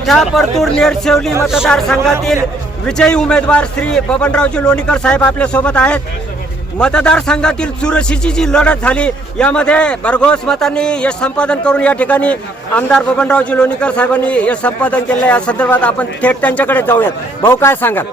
मंठा परतूर नेरसेवली मतदारसंघातील विजयी उमेदवार श्री बबनरावजी लोणीकर साहेब आपल्यासोबत आहेत. मतदारसंघातील चुरशीची जी लढत झाली यामध्ये भरघोस मतांनी यश संपादन करून या ठिकाणी आमदार बबनरावजी लोणीकर साहेबांनी यश संपादन केलं या संदर्भात आपण थेट त्यांच्याकडे जाऊयात. भाऊ काय सांगाल?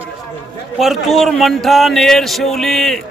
परतूर मंठा नेरशिवली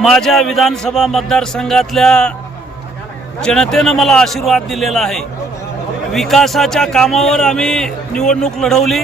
माझ्या विधानसभा मतदारसंघातल्या जनतेनं मला आशीर्वाद दिलेला आहे. विकासाच्या कामावर आम्ही निवडणूक लढवली.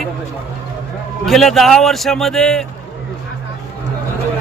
गेल्या दहा वर्षामध्ये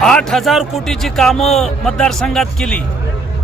आठ हजार कोटीची कामं मतदारसंघात केली.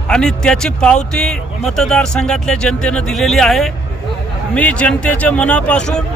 आणि त्याची पावती मतदारसंघातल्या जनतेनं दिलेली आहे. मी जनतेच्या मनापासून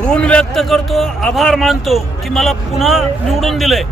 ऋण व्यक्त करतो आभार मानतो की मला पुन्हा निवडून दिले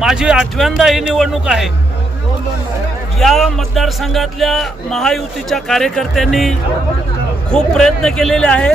माझी आठव्यांदा ही निवडणूक आहे. मतदारसंघातल्या महायुतीच्या कार्यकर्त्यांनी खूप प्रयत्न केलेले आहे.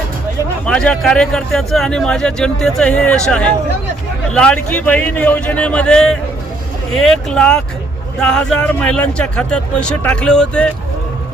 माझ्या कार्यकर्त्याचं आणि माझ्या जनतेचं हे यश आहे. लाडकी बहीण योजनेमध्ये एक लाख दहा हजार महिलांच्या खात्यात पैसे टाकले होते.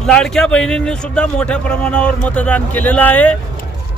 लाडक्या बहिणींनी सुद्धा मोठ्या प्रमाणावर मतदान केलेलं आहे.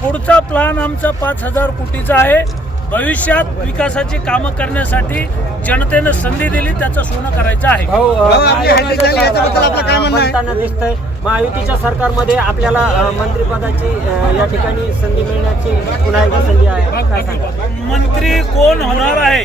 पुढचा प्लान आमचा पाच हजार कोटीचा आहे. भविष्यात विकासाची कामं करण्यासाठी जनतेनं संधी दिली त्याचं सोनं करायचं आहे. दिसतंय महायुतीच्या सरकारमध्ये आपल्याला मंत्रिपदाची या ठिकाणी संधी मिळण्याची पुन्हा एकदा संधी आहे? काय सांगा मंत्री कोण होणार आहे?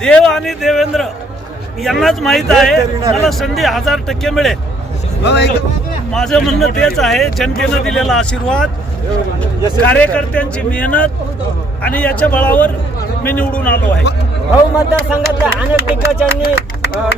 देव आणि देवेंद्र यांनाच माहीत आहे मला संधी हजार टक्के मिळेल. भाऊ एकदम माझं म्हणणं तेच आहे जनतेनं दिलेला आशीर्वाद कार्यकर्त्यांची मेहनत आणि याच्या बळावर मी निवडून आलो आहे. भाऊ मतदारसंघातल्या अनेक दिग्गजांनी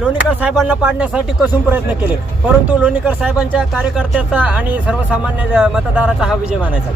लोणीकर साहेबांना पाडण्यासाठी कसून प्रयत्न केले. परंतु लोणीकर साहेबांच्या कार्यकर्त्याचा आणि सर्वसामान्य मतदाराचा हा विजय मानायचा?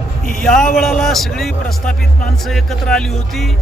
या वेळाला सगळी प्रस्थापित माणसं एकत्र आली होती.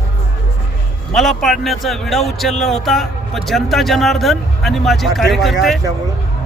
मला पाडण्याचा विडा उचलला होता. पण जनता जनार्दन आणि माझे कार्यकर्ते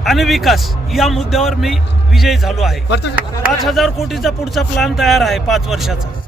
आणि विकास या मुद्द्यावर मी विजयी झालो आहे. पाच हजार कोटीचा पुढचा प्लॅन तयार आहे पाच वर्षाचा.